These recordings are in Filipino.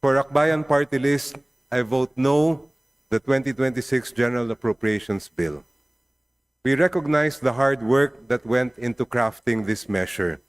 For Akbayan Party List, I vote no the 2026 General Appropriations Bill. We recognize the hard work that went into crafting this measure.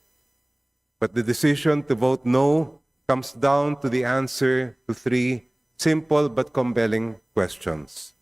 But the decision to vote no comes down to the answer to three simple but compelling questions.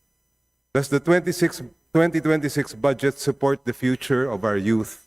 Does the 26, 2026 budget support the future of our youth?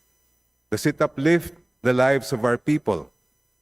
Does it uplift the lives of our people?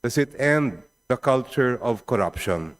Does it end the culture of corruption?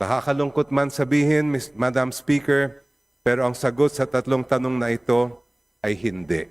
Nakakalungkot man sabihin, Ms. Madam Speaker, pero ang sagot sa tatlong tanong na ito ay hindi.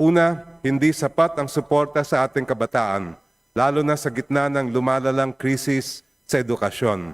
Una, hindi sapat ang suporta sa ating kabataan, lalo na sa gitna ng lumalalang krisis sa edukasyon.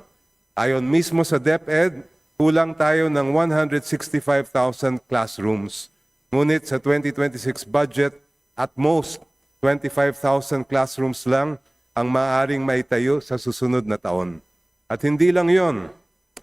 Ayon mismo sa DepEd, kulang tayo ng 165,000 classrooms. Ngunit sa 2026 budget, at most 25,000 classrooms lang ang maaaring maitayo sa susunod na taon. At hindi lang yon.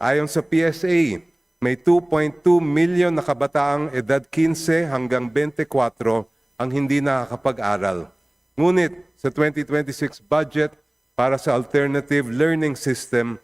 Ayon sa PSA, may 2.2 milyon na kabataang edad 15 hanggang 24 ang hindi nakakapag-aral. Ngunit sa 2026 budget para sa alternative learning system,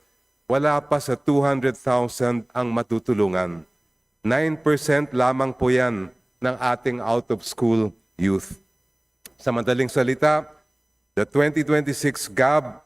wala pa sa 200,000 ang matutulungan. 9% lamang po yan ng ating out-of-school youth. Sa madaling salita, the 2026 GAB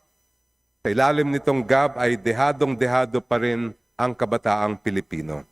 sa ilalim nitong GAB ay dehadong-dehado pa rin ang kabataang Pilipino.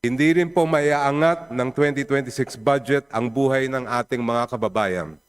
Hindi rin po maiaangat ng 2026 budget ang buhay ng ating mga kababayan.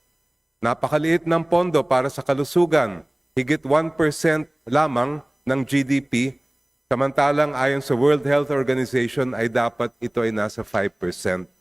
Napakaliit ng pondo para sa kalusugan, higit 1% lamang ng GDP, samantalang ayon sa World Health Organization ay dapat ito ay nasa 5%.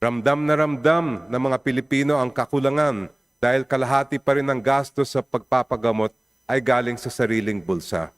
Ramdam na ramdam ng mga Pilipino ang kakulangan dahil kalahati pa rin ng gastos sa pagpapagamot ay galing sa sariling bulsa.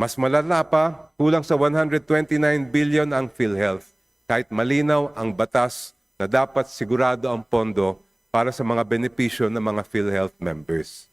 Mas malala pa, kulang sa 129 billion ang PhilHealth kahit malinaw ang batas na dapat sigurado ang pondo para sa mga benepisyo ng mga PhilHealth members.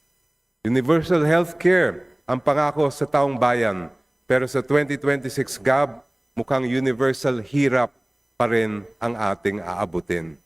Universal health care ang pangako sa taong bayan, pero sa 2026 GAB, mukhang universal hirap pa rin ang ating aabutin.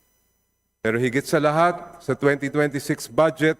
Pero higit sa lahat, sa 2026 budget,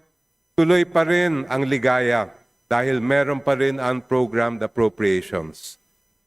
tuloy pa rin ang ligaya dahil meron pa rin unprogrammed appropriations.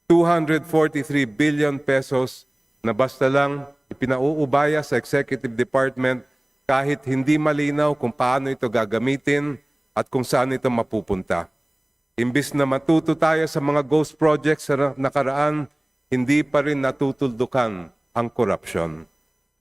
243 billion pesos na basta lang ipinauubaya sa Executive Department kahit hindi malinaw kung paano ito gagamitin at kung saan ito mapupunta. Imbis na matuto tayo sa mga ghost projects sa nakaraan, hindi pa rin natutuldukan ang korupsyon.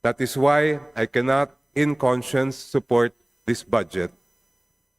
That is why I cannot, in conscience, support this budget.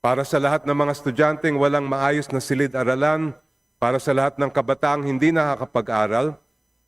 Para sa lahat ng mga estudyanteng walang maayos na silid-aralan, para sa lahat ng kabataang hindi nakakapag-aral,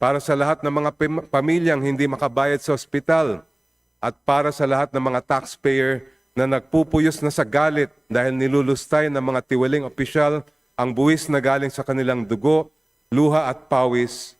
para sa lahat ng mga pam- pamilyang hindi makabayad sa ospital, at para sa lahat ng mga taxpayer na nagpupuyos na sa galit dahil nilulustay ng mga tiwaling opisyal ang buwis na galing sa kanilang dugo, luha at pawis,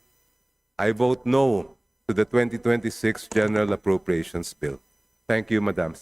I vote no to the 2026 General Appropriations Bill. Thank you, Madam.